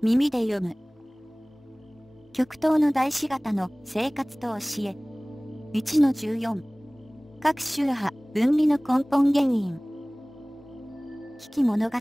耳で読む。極東の大師型の生活と教え。1の14。各宗派、分離の根本原因。危機物語。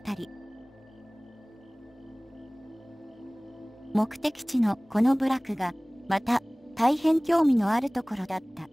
目的地のこの部落が、また、大変興味のあるところだった。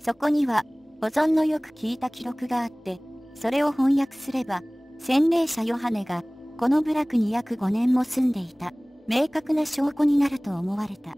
そこには、保存のよく聞いた記録があって、それを翻訳すれば、洗礼者ヨハネが、この部落に約5年も住んでいた、明確な証拠になると思われた。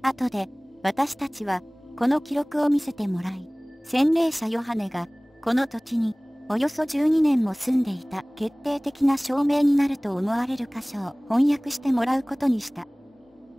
後で、私たちは、この記録を見せてもらい、洗礼者ヨハネが、この土地に、およそ12年も住んでいた決定的な証明になると思われる箇所を翻訳してもらうことにした。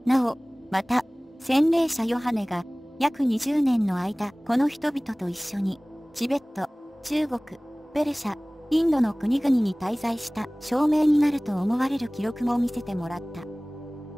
なお、また、洗礼者ヨハネが約20年の間この人々と一緒にチベット、中国、ペルシャ、インドの国々に滞在した証明になると思われる記録も見せてもらった。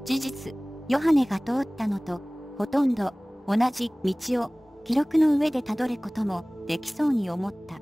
事実、ヨハネが通ったのとほとんど同じ道を記録の上でたどることもできそうに思った。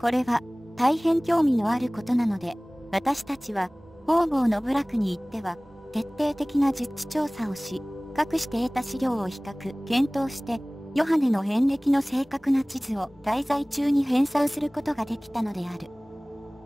これは大変興味のあることなので、私たちは方々の部落に行っては徹底的な実地調査をし、隠して得た資料を比較、検討して、ヨハネの遍歴の正確な地図を滞在中に編纂することができたのである。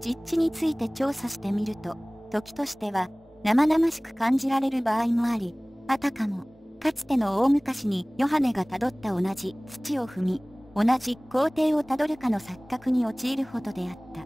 実地について調査してみると、時としては生々しく感じられる場合もあり、あたかも、かつての大昔にヨハネがたどった同じ土を踏み、同じ工程をたどるかの錯覚に陥るほどであった。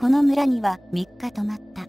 この村には3日泊まった。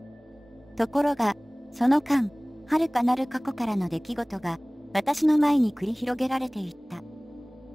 ところが、その間、遥かなる過去からの出来事が私の前に繰り広げられていった。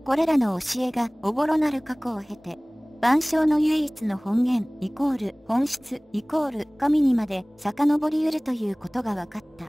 これらの教えがおぼろなる過去を経て、万象の唯一の本源イコール本質イコール神にまで遡り得るということが分かった。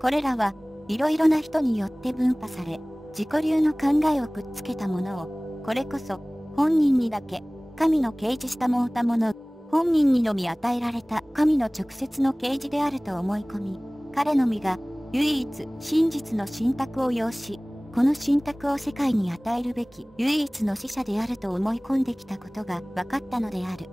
これらはいろいろな人によって分派され、自己流の考えをくっつけたものを、これこそ本人にだけ神の掲示したもうたもの、本人にのみ与えられた神の直接の掲示であると思い込み、彼のみが唯一真実の信託を要し、この信託を世界に与えるべき唯一の使者であると思い込んできたことが分かったのである。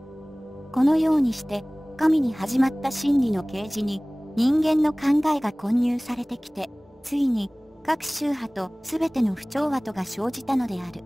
このようにして、神に始まった真理の啓示に人間の考えが混入されてきて、ついに各宗派と全ての不調和とが生じたのである。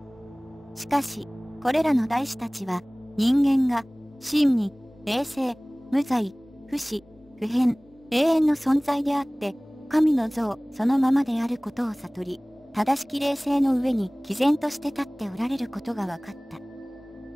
しかし、これらの大師たちは、人間が真に、冷静、無罪、不死、不変、永遠の存在であって、神の像そのままであることを悟り、正しき霊性の上に毅然として立っておられることが分かった。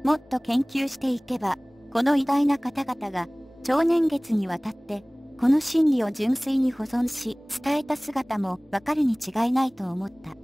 もっと研究していけば、この偉大な方々が、超年月にわたって、この真理を純粋に保存し、伝えた姿もわかるに違いないと思った。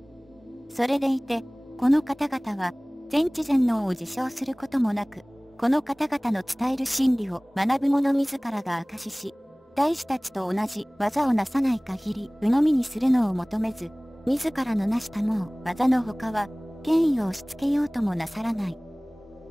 それでいて、この方々は、全知全能を自称することもなく、この方々の伝える真理を学ぶ者自らが証しし、大師たちと同じ技をなさない限り鵜呑みにするのを求めず、自らの成したもう技の他は、権威を押し付けようともなさらない。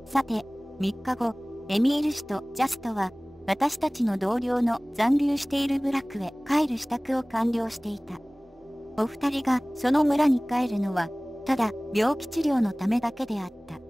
さて、3日後、エミール氏とジャストは、私たちの同僚の残留している部落へ帰る支度を完了していた。お二人がその村に帰るのは、ただ病気治療のためだけであった。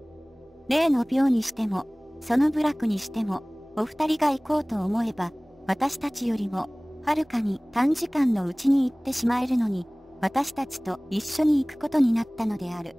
例の病にしても、その部落にしても、お二人が行こうと思えば、私たちよりも、はるかに短時間のうちに行ってしまえるのに、私たちと一緒に行くことになったのである。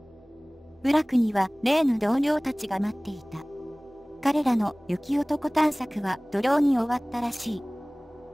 部落には例の同僚たちが待っていた。彼らの雪男探索は土壌に終わったらしい。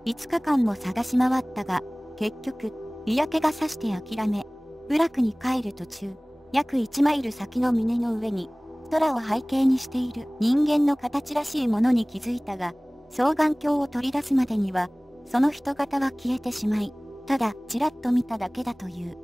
5日間も探し回ったが、結局、嫌気がさして諦め、部落に帰る途中、約1マイル先の峰の上に、空を背景にしている人間の形らしいものに気づいたが、双眼鏡を取り出すまでには、その人型は消えてしまい、ただちらっと見ただけだという。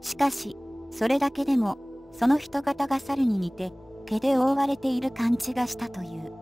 しかし、それだけでも、その人型が猿に似て、毛で覆われている感じがしたという。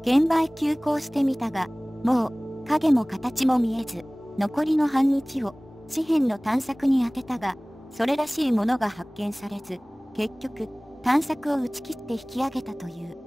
現場へ急行してみたが、もう、影も形も見えず、残りの半日を、紙片の探索に当てたが、それらしいものが発見されず、結局、探索を打ち切って引き上げたという。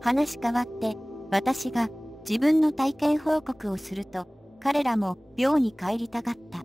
話変わって、私が自分の体験報告をすると、彼らも寮に帰りたがった。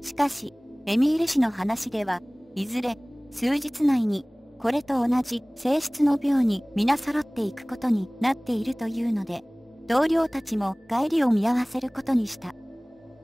しかし、エミール氏の話では、いずれ、数日内に、これと同じ性質の病に皆揃っていくことになっているというので、同僚たちも帰りを見合わせることにした。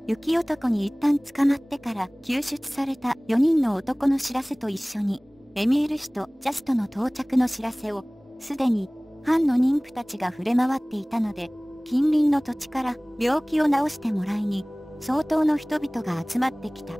雪男に一旦捕まってから救出された4人の男の知らせと一緒に、エミール氏とジャストの到着の知らせを、すでに、藩の妊婦たちが触れ回っていたので、近隣の土地から病気を治してもらいに、相当の人々が集まってきた。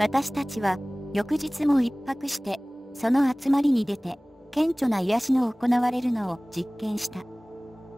私たちは、翌日も一泊して、その集まりに出て、顕著な癒しの行われるのを実験した。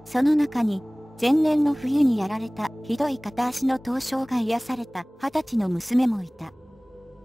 その中に、前年の冬にやられたひどい片足の凍傷が癒された二十歳の娘もいた。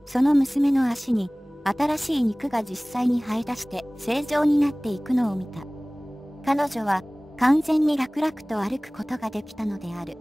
その娘の足に新しい肉が実際に生え出して正常になっていくのを見た。彼女は完全に楽々と歩くことができたのである。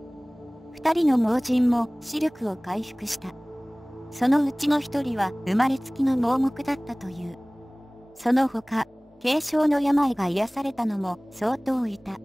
二人の盲人も視力を回復した。そのうちの一人は生まれつきの盲目だったという。その他、軽症の病が癒されたのも相当いた。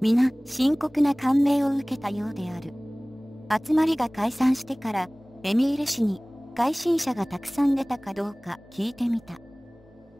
皆深刻な感銘を受けたようである。集まりが解散してから、エミール氏に外信者がたくさん出たかどうか聞いてみた。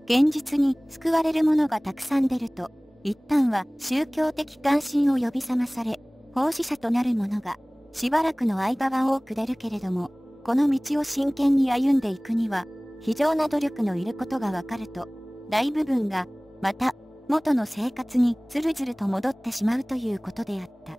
現実に救われるものがたくさん出ると、一旦は宗教的関心を呼び覚まされ、奉仕者となる者が、しばらくの間は多く出るけれども、この道を真剣に歩んでいくには、非常な努力のいることがわかると、大部分が、また、元の生活にずるずると戻ってしまうということであった。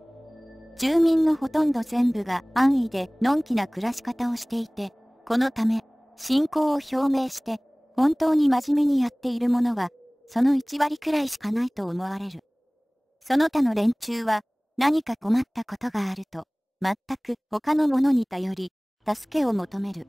住民のほとんど全部が安易でのんきな暮らし方をしていて、このため、信仰を表明して、本当に真面目にやっている者は、その1割くらいしかないと思われる。その他の連中は、何か困ったことがあると、全く他の者に頼り、助けを求める。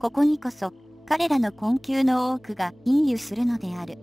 ここにこそ、彼らの困窮の多くが隠喩するのである。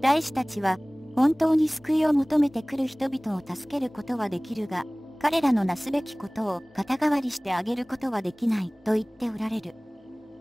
大使たちは、本当に救いを求めてくる人々を助けることはできるが、彼らのなすべきことを肩代わりしてあげることはできないと言っておられる。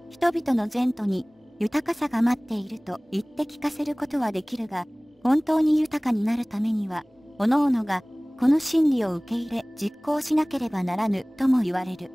人々の前途に豊かさが待っていると言って聞かせることはできるが、本当に豊かになるためには、各々がこの真理を受け入れ実行しなければならぬとも言われる。